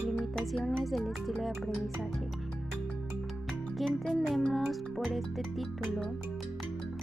delimitaciones del estilo de aprendizaje. ¿Qué entendemos por este título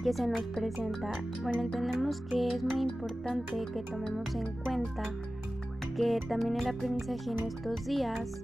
que se nos presenta? Bueno, entendemos que es muy importante que tomemos en cuenta que también el aprendizaje en estos días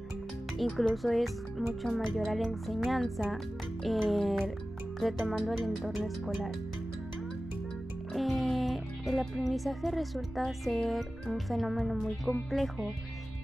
incluso es mucho mayor a la enseñanza, eh, retomando el entorno escolar. Eh, el aprendizaje resulta ser un fenómeno muy complejo,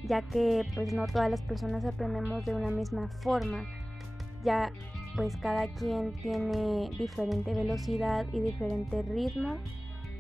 ya que pues no todas las personas aprendemos de una misma forma, ya pues cada quien tiene diferente velocidad y diferente ritmo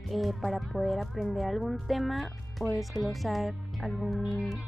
eh, para poder aprender algún tema o desglosar algún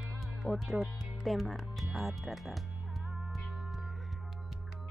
otro tema a tratar.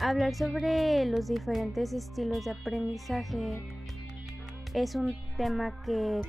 Hablar sobre los diferentes estilos de aprendizaje es un tema que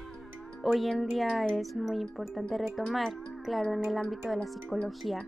hoy en día es muy importante retomar, claro, en el ámbito de la psicología.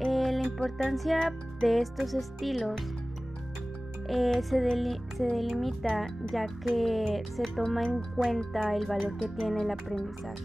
Eh, la importancia de estos estilos eh, se, se delimita ya que se toma en cuenta el valor que tiene el aprendizaje.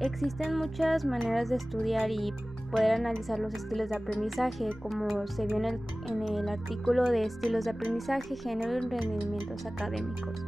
Existen muchas maneras de estudiar y poder analizar los estilos de aprendizaje, como se vio en el, artículo de estilos de aprendizaje, género y rendimientos académicos.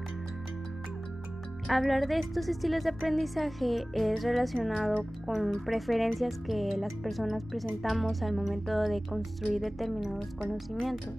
Hablar de estos estilos de aprendizaje es relacionado con preferencias que las personas presentamos al momento de construir determinados conocimientos.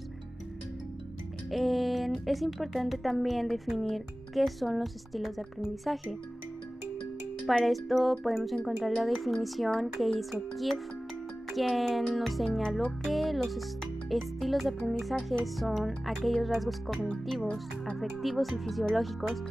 es importante también definir qué son los estilos de aprendizaje. Para esto podemos encontrar la definición que hizo Kiev, quien nos señaló que los estilos de aprendizaje son aquellos rasgos cognitivos, afectivos y fisiológicos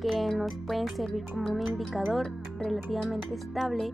que nos pueden servir como un indicador relativamente estable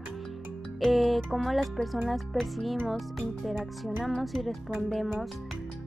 eh, cómo las personas percibimos, interaccionamos y respondemos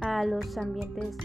a los ambientes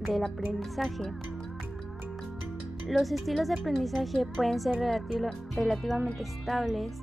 del aprendizaje. Los estilos de aprendizaje pueden ser relativamente estables,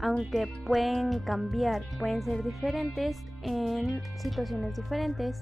aunque pueden cambiar, pueden ser diferentes en situaciones diferentes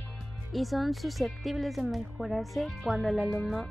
y son susceptibles de mejorarse cuando el alumno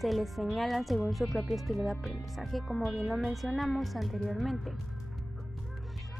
se les señala según su propio estilo de aprendizaje, como bien lo mencionamos anteriormente.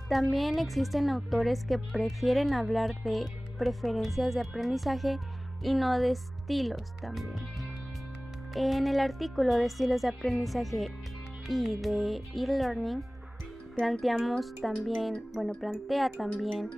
También existen autores que prefieren hablar de preferencias de aprendizaje y no de estilos también. En el artículo de estilos de aprendizaje y de e-learning planteamos también, bueno, plantea también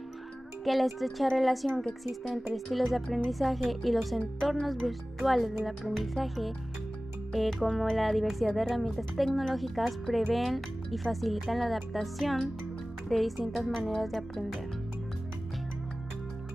que la estrecha relación que existe entre estilos de aprendizaje y los entornos virtuales del aprendizaje, eh, como la diversidad de herramientas tecnológicas, prevén y facilitan la adaptación de distintas maneras de aprender.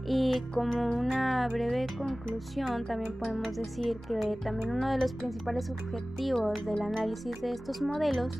Y como una breve conclusión, también podemos decir que también uno de los principales objetivos del análisis de estos modelos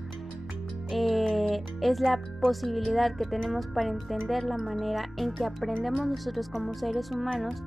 eh, es la posibilidad que tenemos para entender la manera en que aprendemos nosotros como seres humanos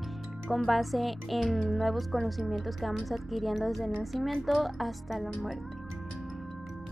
con base en nuevos conocimientos que vamos adquiriendo desde el nacimiento hasta la muerte.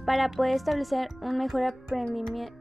Para poder establecer un mejor,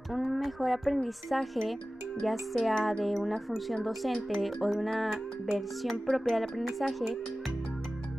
un mejor aprendizaje, ya sea de una función docente o de una versión propia del aprendizaje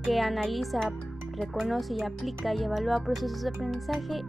que analiza, reconoce y aplica y evalúa procesos de aprendizaje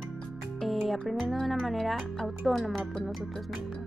eh, aprendiendo de una manera autónoma por nosotros mismos.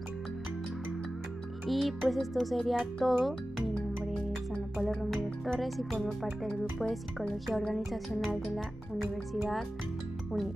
Y pues esto sería todo. Mi nombre es Ana Paula Ramírez Torres y formo parte del grupo de psicología organizacional de la Universidad UNIR.